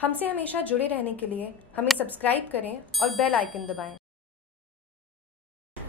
हमसे हमेशा जुड़े रहने के लिए हमें सब्सक्राइब करें और बेल आइकन दबाएँ।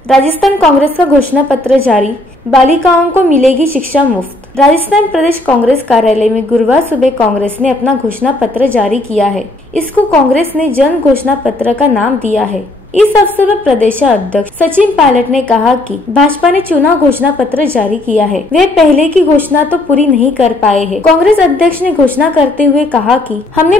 राजस्थान कांग्रेस का घोषणा पत्र जारी। बालिकाओं को मिलेगी शिक्षा मुफ़्त। राजस्थान प्रदेश कांग्रेस कार्यालय में गुरुवार सुबह कांग्रेस ने अपना घोषणा पत्र जारी किया है। इसको कांग्रेस ने जन घोषणा पत्र का नाम दिया है। इस अवसर पर प्रदेश अध्यक्ष सचिन पायलट ने कहा कि भाजपा ने चुनाव घोषणा पत्र जारी किया है। वे पहले की घोषणा तो पूरी नहीं कर पाए हैं। कांग्रेस अध्यक्ष ने घोषणा करते हुए कहा कि हमने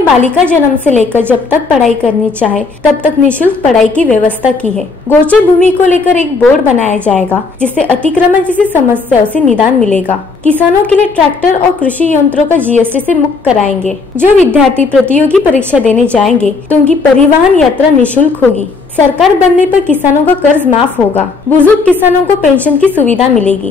बालिका जन्म से लेकर जब तक पढ़ाई करनी चाहे, तब तक निशुल्क पढ़ाई की व्यवस्था की है। गोचर भूमि को लेकर एक बोर्ड बनाया जाएगा, जिससे अतिक्रमण जैसी समस्याओं से निदान मिलेगा। किसानों के लिए ट्रैक्टर और कृषि यंत्रों का जीएसटी से मुक्त कराएँगे। जो विद्यार्थी प्रतियोगी परीक्षा देने जाएँगे तो उनकी परिवहन यात्रा निशुल्क होगी। सरकार बनने पर किसानों का कर्ज माफ़ होगा। बुज़ुर्ग किसानों को पेंशन की सुविधा मिलेगी।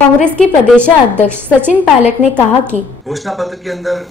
कांग्रेस के प्रदेश अध्यक्ष सचिन पायलट ने कहा कि घोषणा पत्र के अंदर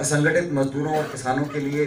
असंगठित मजदूरों और किसानों के लिए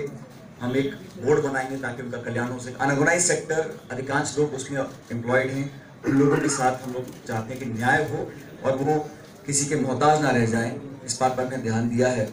हम एक बोर्ड बनाएँगे ताकि उनका कल्याण हो सके। अनऑर्गेनाइज सेक्टर, अधिकांश लोग उसमें एम्प्लॉयड हैं। उन लोगों के साथ हम लोग चाहते हैं कि न्याय हो और वो किसी के मोहताज ना रह जाएँ। इस बात पर हमने ध्यान दिया है।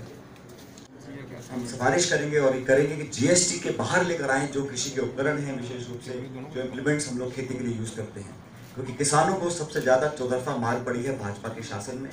हम सिफारिश करेंगे और ये करेंगे कि जीएसटी के बाहर लेकर आए, जो कृषि के उपकरण हैं विशेष रूप से, जो इम्प्लीमेंट्स हम लोग खेती के लिए यूज़ करते हैं। क्योंकि किसानों को सबसे ज़्यादा चौतरफा मार पड़ी है भाजपा के शासन में।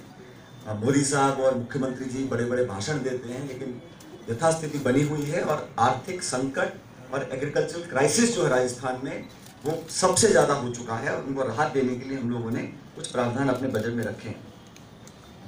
मोदी साहब और मुख्यमंत्री जी बड़े बड़े भाषण देते हैं, लेकिन यथास्थिति बनी हुई है और आर्थिक संकट और एग्रीकल्चरल क्राइसिस जो है राजस्थान में, वो सबसे ज़्यादा हो चुका है और उनको राहत देने के लिए हम लोगों ने कुछ प्रावधान अपने बजट में रखे हैं।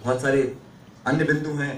बहुत सारे अन्य बिंदु हैं,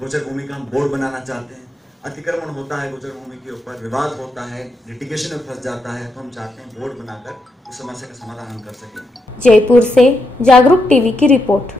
गोचर भूमि का हम बोर्ड बनाना चाहते हैं। अतिक्रमण होता है, गोचर भूमि के ऊपर विवाद होता है लिटिगेशन में फंस जाता है तो हम चाहते हैं बोर्ड बनाकर उस समस्या का समाधान हम कर सके। जयपुर से जागरूक टीवी की रिपोर्ट।